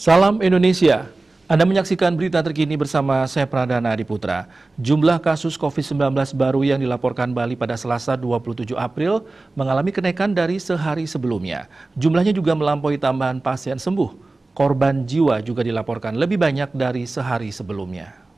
Salam Indonesia. Anda menyaksikan berita terkini bersama saya Pradana Adiputra. Jumlah kasus COVID-19 baru yang dilaporkan Bali pada Selasa 27 April mengalami kenaikan dari sehari sebelumnya. Jumlahnya juga melampaui tambahan pasien sembuh. Korban jiwa juga dilaporkan lebih banyak dari sehari sebelumnya.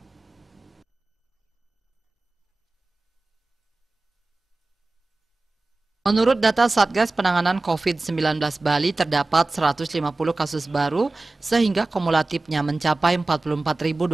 Menurut data Satgas Penanganan COVID-19 Bali terdapat 150 kasus baru sehingga kumulatifnya mencapai 44.236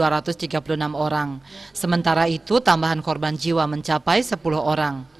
orang. Sementara itu tambahan korban jiwa mencapai 10 orang.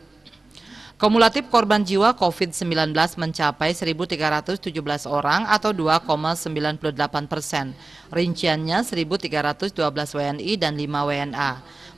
Kumulatif korban jiwa COVID-19 mencapai 1.317 orang atau 2,98 persen. Rinciannya 1.312 WNI dan 5 WNA.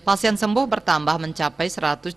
Pasien sembuh bertambah mencapai 127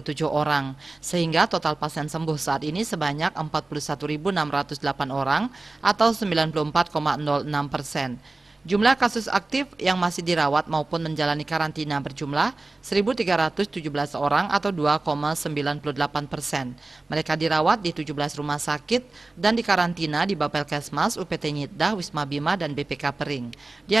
orang, sehingga total pasien sembuh saat ini sebanyak 41.608 orang atau 94,06 persen. Jumlah kasus aktif yang masih dirawat maupun menjalani karantina berjumlah 1.317 orang atau 2,98 persen. Mereka dirawat di 17 rumah sakit dan dikarantina di Bapelkesmas, UPT Nyitdah, Wisma Bima, dan BPK Pering. Dia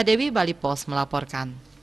Dewi Bali Pos melaporkan.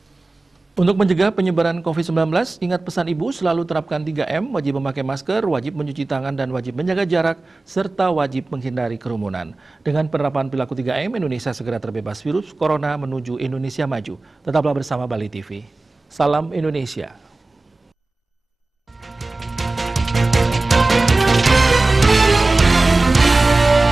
Untuk mencegah penyebaran COVID-19, ingat pesan ibu selalu terapkan 3M, wajib memakai masker, wajib mencuci tangan, dan wajib menjaga jarak, serta wajib menghindari kerumunan. Dengan penerapan perilaku 3M, Indonesia segera terbebas virus corona menuju Indonesia maju. Tetaplah bersama Bali TV. Salam Indonesia.